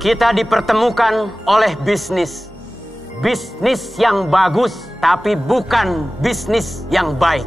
kita dipertemukan oleh bisnis. Bisnis yang bagus, tapi bukan bisnis yang baik.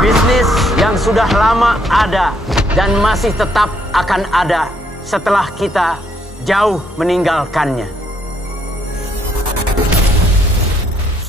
Bisnis yang sudah lama ada dan masih tetap akan ada setelah kita jauh meninggalkannya.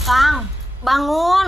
Kang, bangun.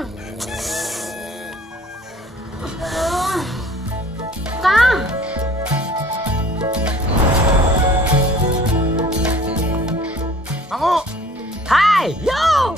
Hai, yo!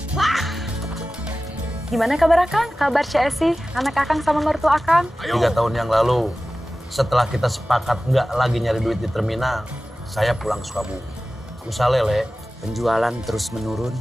Gimana kabar Akang? Kabar CSI, anak Akang sama mertua Akang? Tiga tahun yang lalu, setelah kita sepakat nggak lagi nyari duit di terminal, saya pulang ke Sukabumi. Usaha lele, Penjualan terus menurun.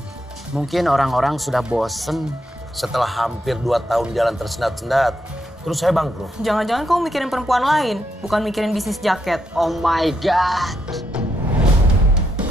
Mungkin orang-orang sudah bosen. setelah hampir dua tahun jalan tersendat-sendat, terus saya bangkrut. Jangan-jangan kamu mikirin perempuan lain, bukan mikirin bisnis jaket. Oh my God.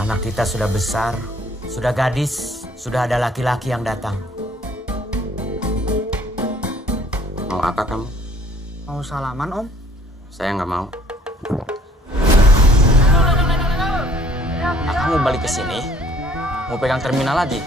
Anak kita sudah besar, sudah gadis, sudah ada laki-laki yang datang. Mau apa kamu? mau salaman om? Saya nggak mau. Akang mau balik ke sini? Mau pegang terminal lagi?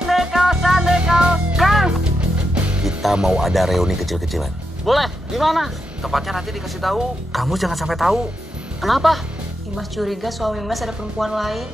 Kita mau ada reuni kecil-kecilan. Boleh. Di mana? Tempatnya nanti dikasih tahu. Kamu jangan sampai tahu. Kenapa? Imas curiga suami Mas ada perempuan lain.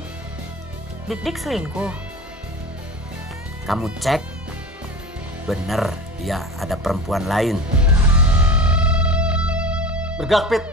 Dik-dik selingkuh. Kamu cek. Bener, dia ada perempuan lain. Bergerak Pit.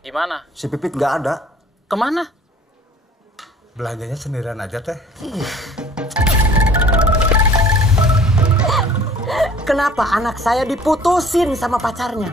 Gimana? Si Pipit nggak ada. Ke mana? Belanjanya sendirian aja teh. Kenapa anak saya diputusin sama pacarnya?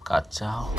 Kacau.